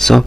So.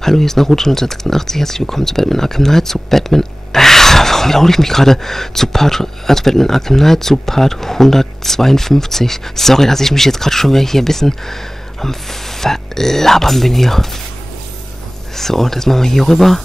Hallo, hier ist Naruto 1986. Herzlich willkommen zu Batman Arkham Knight, zu Batman... Ah, warum wiederhole ich mich gerade? Zu Part... Also Batman Arkham Knight, zu Part 152. Sorry, dass ich mich jetzt gerade schon wieder hier ein bisschen am Verlabern bin hier. So, das machen wir hier rüber.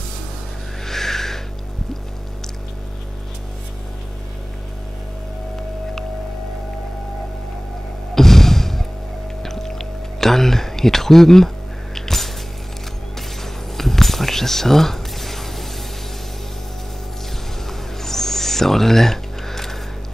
Dann hier drüben. So. So, dann,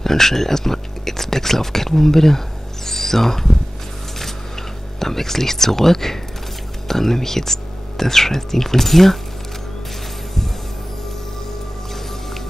dann schnell erstmal. Jetzt wechsel auf Catwoman bitte. So. Dann wechsle ich zurück. Dann nehme ich jetzt das scheiß Ding von hier.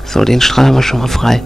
So, den Strahl haben wir schon mal frei.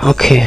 Okay.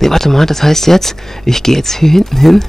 Ne, warte mal, das heißt jetzt, ich gehe jetzt hier hinten hin.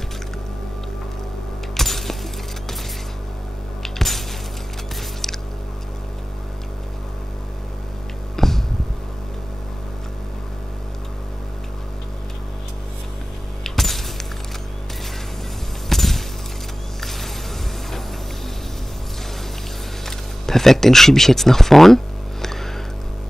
Perfekt, den schiebe ich jetzt nach vorn.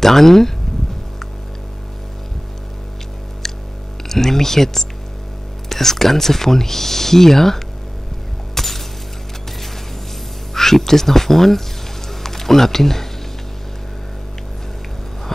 Dann nehme ich jetzt das Ganze von hier, schiebt es nach vorn und hab den...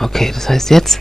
Okay, das heißt jetzt...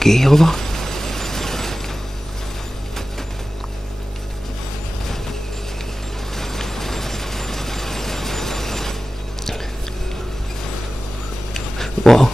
Gehe hier rüber. Wow.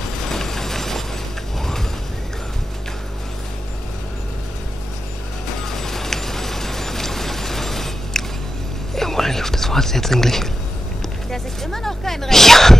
Jawohl, ich hoffe, das war's jetzt endlich. Das ist immer noch kein Recht. Ja.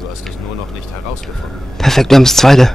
Du hast es nur noch nicht herausgefunden. Perfekt, wir haben das zweite.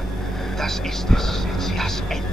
Das ist es. Has Ende.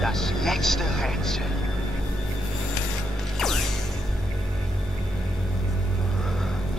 Das letzte Rätsel.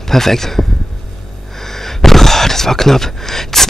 Perfekt. Puh, Das war knapp.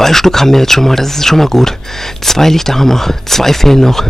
Zwei Stück haben wir jetzt schon mal. Das ist schon mal gut. Zwei Lichter haben wir. Zwei fehlen noch.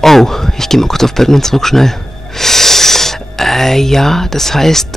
Oh, ich gehe mal kurz auf Batman zurück, schnell. Äh, ja, das heißt...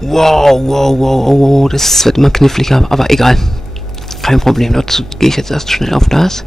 Wow, wow, wow, wow, wow. Das wird immer kniffliger, aber egal. Kein Problem. Dazu gehe ich jetzt erst schnell auf das.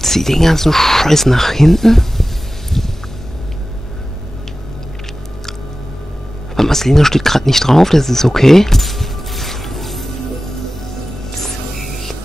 Zieh den ganzen Scheiß nach hinten. Marcelina steht gerade nicht drauf, das ist okay.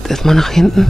Das mal nach hinten.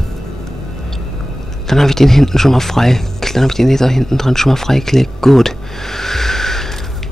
Dann habe ich den hinten schon mal frei. Dann habe ich den Laser hinten dran schon mal freigeklickt. Gut.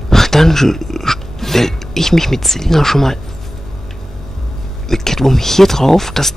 Ach, dann stelle ich mich mit Selina schon mal mit Catwoman hier drauf, dass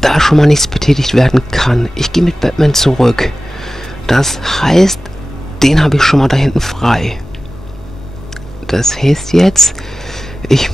da schon mal nichts betätigt werden kann. Ich gehe mit Batman zurück. Das heißt, den habe ich schon mal da hinten frei. Das heißt jetzt, ich...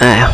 Naja.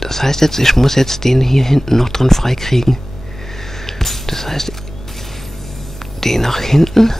Das heißt jetzt, ich muss jetzt den hier hinten noch dran freikriegen. Das heißt, den nach hinten.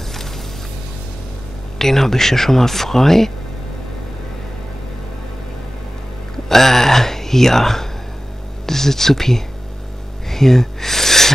Den habe ich ja schon mal frei. Äh, ja. Das ist supi. Hier.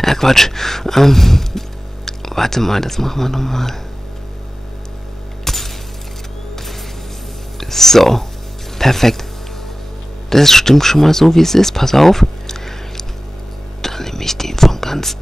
Äh, Quatsch. Ähm, warte mal, das machen wir nochmal. So. Perfekt. Das stimmt schon mal so, wie es ist. Pass auf. Dann nehme ich den von ganz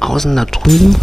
außen da drüben.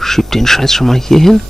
Schieb den Scheiß schon mal hier hin.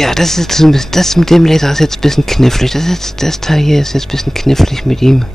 Ja, das ist jetzt das mit dem Laser ist jetzt ein bisschen knifflig. Das ist das Teil hier ist jetzt ein bisschen knifflig mit ihm.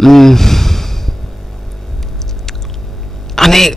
Mm. Ah nee,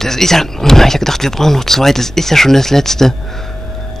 das ist ja. Ich habe gedacht, wir brauchen noch zwei. Das ist ja schon das letzte.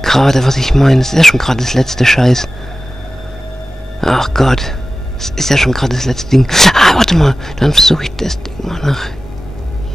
Gerade, was ich meine. Das ist ja schon gerade das letzte Scheiß. Ach Gott. Das ist ja schon gerade das letzte Ding. Ah, warte mal. Dann versuche ich das Ding mal nach.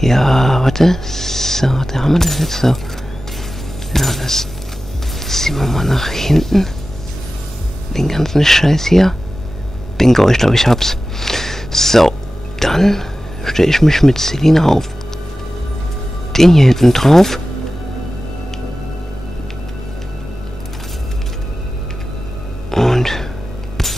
Ja, warte. So, da haben wir das jetzt so. Ja, das ziehen wir mal nach hinten. Den ganzen Scheiß hier. Bingo, ich glaube, ich hab's. So, dann stelle ich mich mit Selina auf den hier hinten drauf.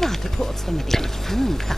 Warte kurz, damit ich dich fangen kann.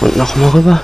Und noch mal rüber.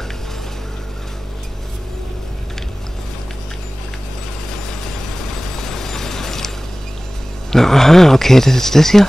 Na, aha, okay, das ist das hier.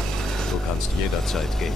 Du kannst jederzeit gehen.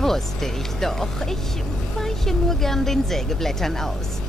Wusste ich doch. Ich weiche nur gern den Sägeblättern aus.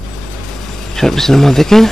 Ich werde ein bisschen nochmal weggehen.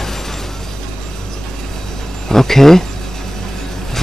Okay.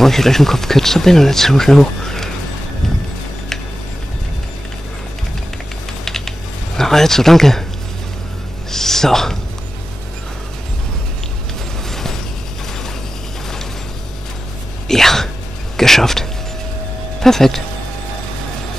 Bevor ich gleich einen Kopf kürzer bin und jetzt schnell hoch. Na also, danke. So. Ja, geschafft. Perfekt.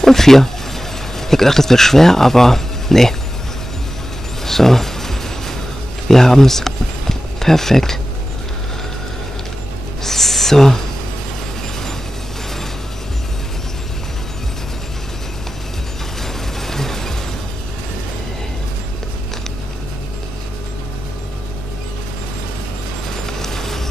Und vier. Ich gedacht, das wird schwer, aber nee. So. Wir haben's. Perfekt. So.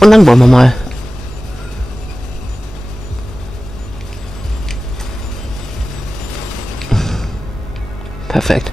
Und dann wollen wir mal. Perfekt.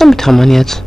Damit haben wir ihn jetzt.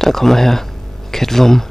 Da komm mal her, Catwurm.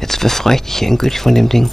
Jetzt befreie ich dich endgültig von dem Ding.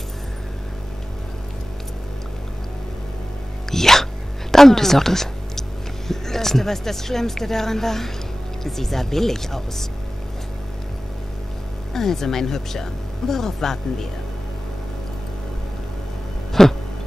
Damit ist auch das. Weißt du, was das Schlimmste daran war? Sie sah billig aus. Also, mein Hübscher, worauf warten wir?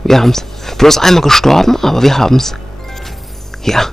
Wir haben's. Bloß einmal gestorben, aber wir haben's. Ja.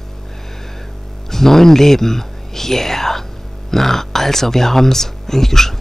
Neun Leben. Yeah. Na, also, wir haben's. Eigentlich,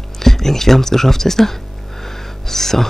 eigentlich wir haben's geschafft, siehst du? So.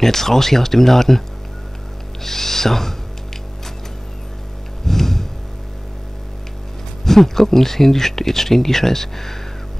Jetzt raus hier aus dem Laden. So. Hm, gucken, jetzt stehen die, jetzt stehen die scheiß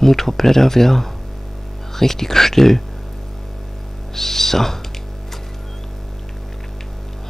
Motorblätter wieder richtig still. So.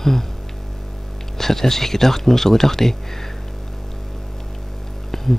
Hm. Das hat er sich gedacht, nur so gedacht, ey. Hm.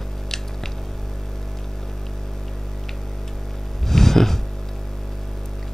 Hm.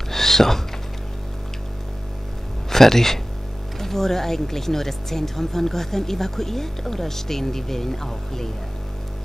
So. Fertig. Wurde eigentlich nur das Zentrum von Gotham evakuiert oder stehen die Villen auch leer?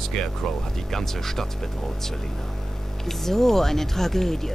Scarecrow hat die ganze Stadt bedroht, Selina. So eine Tragödie.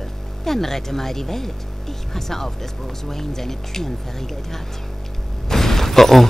Dann rette mal die Welt. Ich passe auf, dass Bruce Wayne seine Türen verriegelt hat. Oh oh.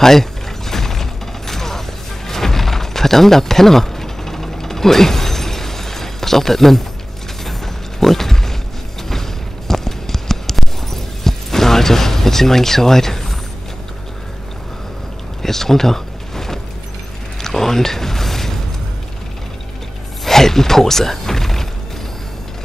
Hi. Verdammter Penner. Ui. Pass auf, Batman. Gut. Na also, jetzt sind wir eigentlich soweit. Jetzt runter. Und Heldenpose.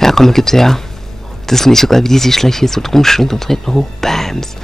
Ja, komm, gib's her. Das finde ich so geil, wie die sich gleich hier so drum schwingt und dreht hoch. Bams.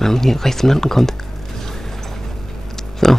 Und dann hier gleich zum Landen kommt. So.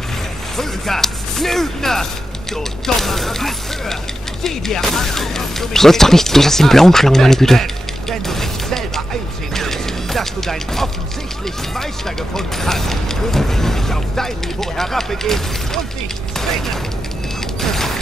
Du sollst doch nicht, du sollst den blauen schlagen, meine Güte. Wenn du nicht selber einsehen willst, dass du deinen offensichtlichen Meister gefunden hast, würde ich mich auf dein Niveau herabbegeben und dich.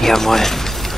Jawohl.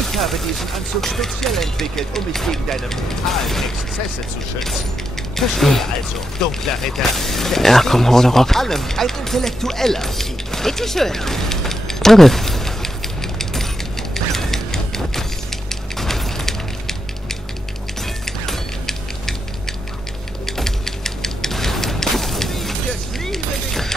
Ich habe diesen Anzug speziell entwickelt, um mich gegen deine brutalen Exzesse zu schützen. Verstehe also, dunkler Ritter. Hm. Ja, komm, hau ist doch vor ab. allem ein intellektueller Sieg. Bitteschön. Danke.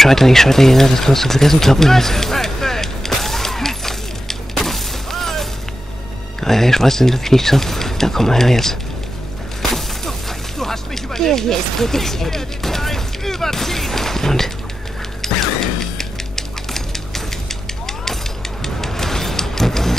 Scheitern, ich scheitere hier, ne? das kannst du vergessen, glaub mir das. Ja, ja, ich weiß den wirklich nicht so. Ja, komm mal her jetzt. Du hast mich über Der hier ist für dich, Eddie. eins überziehen. Und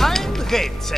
Ein Rätsel.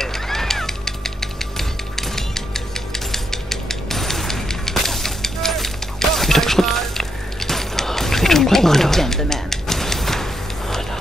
Drück mal, Alter. Gentleman.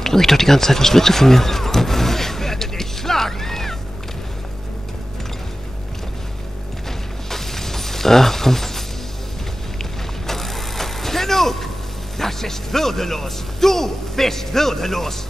Drück ich doch die ganze Zeit, was willst du von mir? Ich werde dich schlagen. Ah, komm. Genug! Das ist würdelos. Du bist würdelos.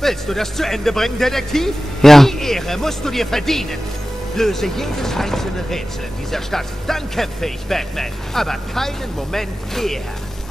Willst du das zu Ende bringen, Detektiv? Ja. Die Ehre musst du dir verdienen. Löse jedes einzelne Rätsel in dieser Stadt, dann kämpfe ich, Batman. Aber keinen Moment eher.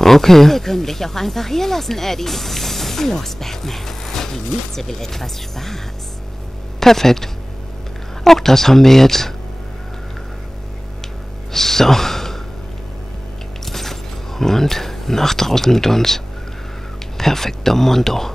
Okay. Wir können dich auch einfach hier lassen, Eddie. Los, Batman. Die Mieze will etwas Spaß. Perfekt. Auch das haben wir jetzt. So. Und nach draußen mit uns. Perfekter Mondo.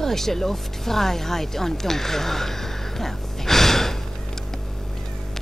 Frische Luft, Freiheit und Dunkelheit. Perfekt.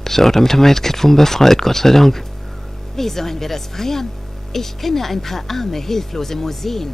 So, damit haben wir jetzt Catwoman befreit, Gott sei Dank. Wie sollen wir das feiern? Ich kenne ein paar arme, hilflose Museen.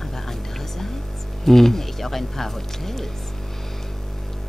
Aber andererseits Hm. kenne ich auch ein paar Hotels.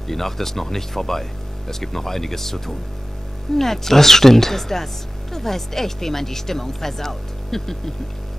Die Nacht ist noch nicht vorbei. Es gibt noch einiges zu tun. Natürlich Das stimmt. es das. Du weißt echt, wie man die Stimmung versaut.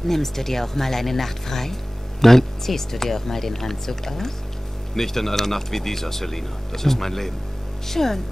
Nimmst du dir auch mal eine Nacht frei? Nein. Ziehst du dir auch mal den Anzug aus? Nicht in einer Nacht wie dieser, Selina. Das ist mein Leben. Schön.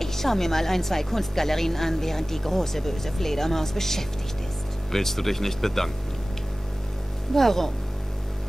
Ich schaue mir mal ein, zwei Kunstgalerien an, während die große böse Fledermaus beschäftigt ist. Willst du dich nicht bedanken? Warum?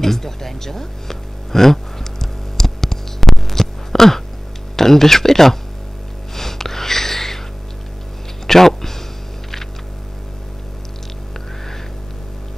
Ist doch dein Job. Ja. Ah, dann bis später. Ciao.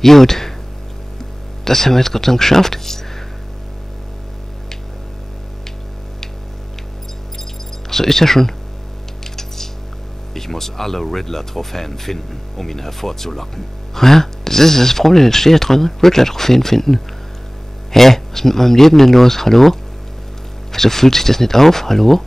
Gut. Das haben wir jetzt Gott sei Dank geschafft. So ist ja schon. Ich muss alle Riddler-Trophäen finden, um ihn hervorzulocken. Ja, das ist das Problem. Jetzt steht da dran. Riddler-Trophäen finden. Hä? Was ist mit meinem Leben denn los? Hallo? Wieso fühlt sich das nicht auf? Hallo?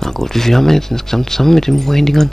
Na gut, wie viel haben wir jetzt insgesamt zusammen mit den Wayne-Dingern?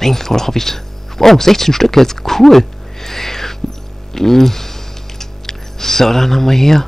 Nein, oder hab ich... Oh, 16 Stück jetzt. Cool. Hm. So, dann haben wir hier...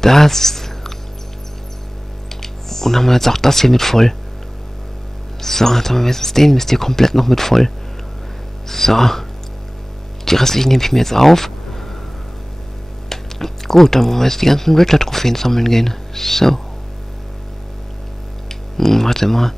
Das... Und haben wir jetzt auch das hier mit voll. So, jetzt haben wir jetzt den Mist hier komplett noch mit voll. So. Die restlichen nehme ich mir jetzt auf. Gut, dann wollen wir jetzt die ganzen Riddler-Trophäen sammeln gehen. So. Hm, warte mal.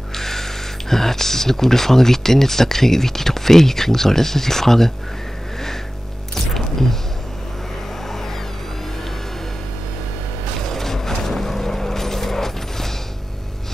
Das ist eine gute Frage, wie ich den jetzt da kriege, wie ich die Trophäe hier kriegen soll. Das ist die Frage.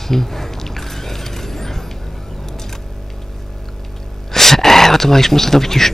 Hm. Äh, warte mal, ich muss da glaube ich die... St-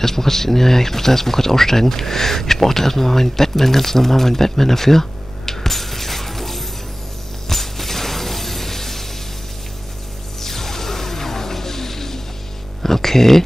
Erstmal kurz... Ja, ich muss da erstmal kurz aussteigen. Ich brauchte erstmal meinen Batman, ganz normal meinen Batman dafür. Okay.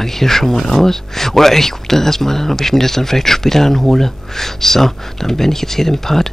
Steige ich hier schon mal aus. Oder ich gucke dann erstmal ob ich mir das dann vielleicht später dann hole. So, dann beende ich jetzt hier den Part.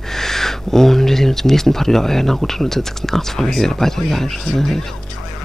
Und wir sehen uns im nächsten Part wieder. Euer Naruto 1986. Freue mich wieder dabei.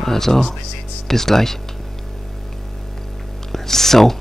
Also, bis gleich. So.